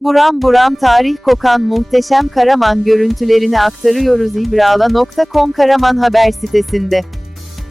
Buram buram tarih kokan muhteşem Karaman görüntülerini aktarıyoruz ibrala.com Karaman haber sitesinde.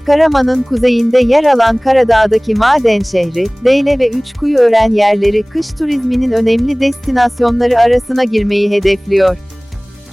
Karaman'ın kuzeyinde yer alan Karadağ'daki maden şehri, Deyle ve Üçkuyu öğren yerleri kış turizminin önemli destinasyonları arasına girmeyi hedefliyor.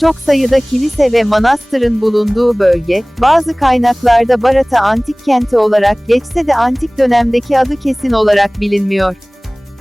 Çok sayıda kilise ve manastırın bulunduğu bölge, bazı kaynaklarda Barat'a antik kenti olarak geçse de antik dönemdeki adı kesin olarak bilinmiyor.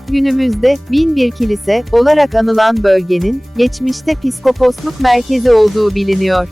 Günümüzde, bin bir kilise olarak anılan bölgenin, geçmişte piskoposluk merkezi olduğu biliniyor.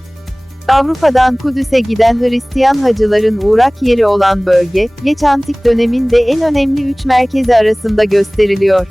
Avrupa'dan Kudüs'e giden Hristiyan hacıların uğrak yeri olan bölge, geç antik dönemin de en önemli üç merkezi arasında gösteriliyor.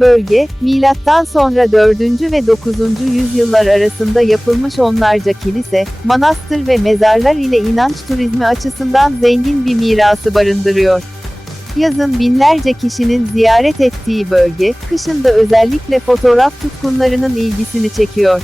Bölge, milattan sonra 4. ve 9. yüzyıllar arasında yapılmış onlarca kilise, manastır ve mezarlar ile inanç turizmi açısından zengin bir mirası barındırıyor. Yazın binlerce kişinin ziyaret ettiği bölge, kışın da özellikle fotoğraf tutkunlarının ilgisini çekiyor.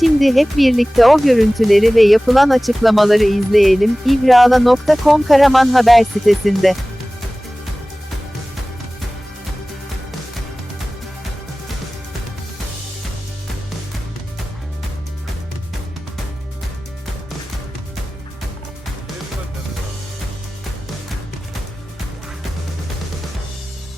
Şimdi hep birlikte o görüntüleri ve yapılan açıklamaları izleyelim. İbrala.com Karaman haber sitesinde.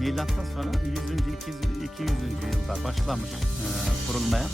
Milattan sonra 100. 200. 200. yılda başlamış e, kurulmaya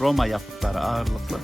Roma yapıtları ağırlıklı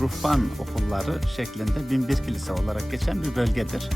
ruhban okulları şeklinde 1001 kilise olarak geçen bir bölgedir.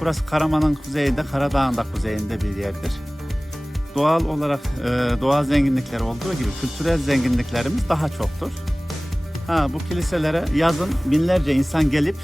Burası Karaman'ın kuzeyinde, Karadağ'ın da kuzeyinde bir yerdir. Doğal olarak e, doğal zenginlikleri olduğu gibi kültürel zenginliklerimiz daha çoktur. Ha, bu kiliselere yazın binlerce insan gelip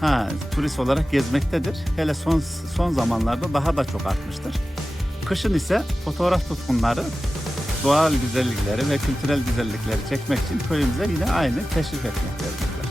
ha, turist olarak gezmektedir. Hele son son zamanlarda daha da çok artmıştır. Kışın ise fotoğraf tutkunları doğal güzellikleri ve kültürel güzellikleri çekmek için köyümüze yine aynı teşrif etmektedirler.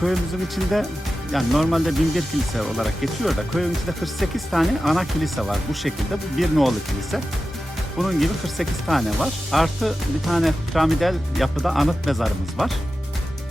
Köyümüzün içinde yani normalde 1001 kilise olarak geçiyor da köyün içinde 48 tane ana kilise var bu şekilde. Bu bir nolu kilise. Bunun gibi 48 tane var. Artı bir tane piramidal yapıda anıt mezarımız var.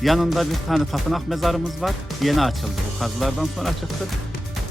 Yanında bir tane tapınak mezarımız var. Yeni açıldı bu kazılardan sonra çıktı.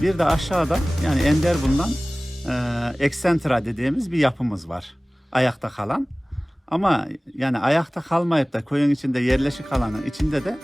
Bir de aşağıda yani ender bulunan e, eksentra dediğimiz bir yapımız var. Ayakta kalan. Ama yani ayakta kalmayıp da köyün içinde yerleşik alanın içinde de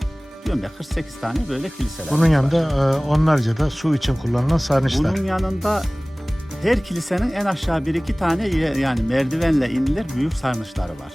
diyorum ya 48 tane böyle kiliseler Bunun var. yanında e, onlarca da su için kullanılan sarnıçlar. Bunun yanında her kilisenin en aşağı bir iki tane yani merdivenle inilir büyük sarnıçları var.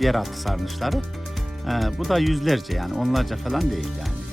Yeraltı sarnıçları. Ee, bu da yüzlerce yani onlarca falan değil yani.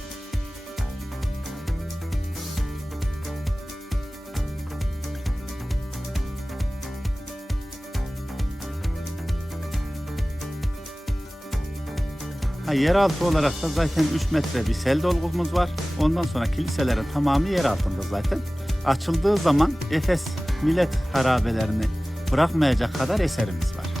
Ha, yeraltı olarak da zaten 3 metre bir sel dolgumuz var. Ondan sonra kiliselerin tamamı yer altında zaten. Açıldığı zaman Efes millet harabelerini bırakmayacak kadar eserimiz var.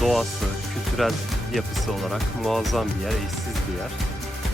doğası, kültürel yapısı olarak muazzam bir yer, eşsiz bir yer.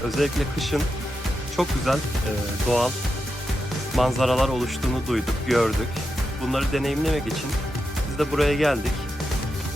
Özellikle kışın çok güzel e, doğal manzaralar oluştuğunu duyduk, gördük. Bunları deneyimlemek için biz de buraya geldik.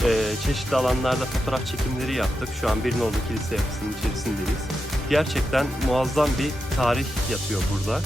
E, çeşitli alanlarda fotoğraf çekimleri yaptık. Şu an bir nolu kilise yapısının içerisindeyiz. Gerçekten muazzam bir tarih yatıyor burada.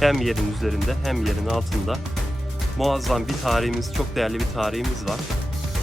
Hem yerin üzerinde hem yerin altında. Muazzam bir tarihimiz, çok değerli bir tarihimiz var.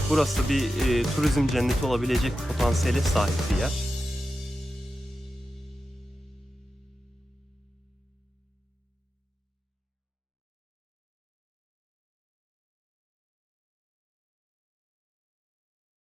Burası bir e, turizm cenneti olabilecek potansiyele sahip bir yer.